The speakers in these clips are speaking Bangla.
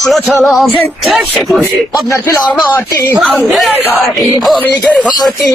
সালাম আপনার ছিলার মাটি। অমিকের ঘাটি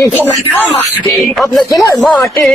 আপনার ছিলার মাটি।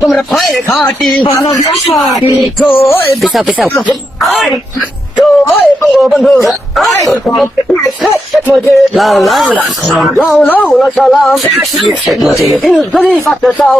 তোমরা ফায়ে ঘাটি। জয় পিছাও তো জয় বঙ্গবন্ধু লাও লাও লাও লাউ লাউ সালাম শেখ মুজিব যদি পাতে চাও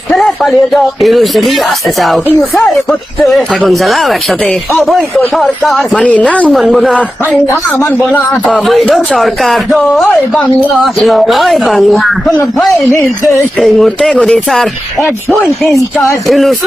ছেড়ে পালিয়ে যাও ইউনুস যদি আসতে চাও ইউসারে করতে এখন চালাও একসাথে অবৈধ সরকার মানি না মানবো না আইনা মানবো না অবৈধ সরকার জয় বাংলা জয় বাংলা কোন ভয় নির্দেশ এই মুহূর্তে গদি স্যার এক দুই তিন চার ইউনুস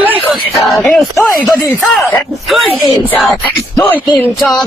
দুই গদি স্যার দুই তিন চার দুই তিন চার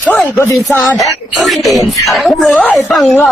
এক দুই গদি স্যার জয় বাংলা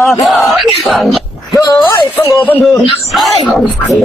জয় বঙ্গবন্ধু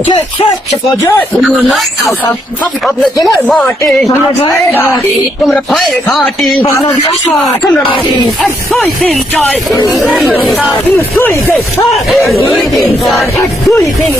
শেখ শেখ মুজিব আপনার জেলার মাটি তোমরা ফায়ে ঘাটি তোমরা মাটি এক দুই তিন চার দুই তিন চার এক দুই তিন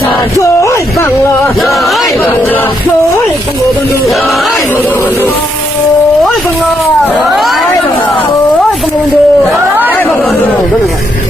চার জয় বাংলা জয় বাংলা জয় বঙ্গবন্ধু জয় বঙ্গবন্ধু জয় বাংলা জয় বঙ্গবন্ধু জয় বঙ্গবন্ধু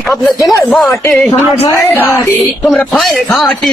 আপনার জেলার মাটি তোমরা ফায়ে ঘাটি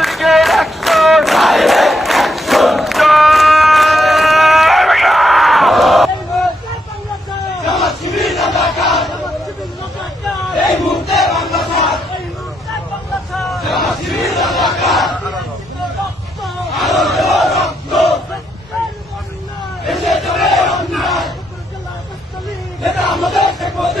এটা আমাদের একমাত্র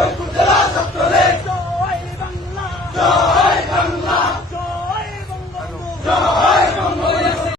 ঐক্য জেলা ছাত্রলীগ জয় বাংলা। জয়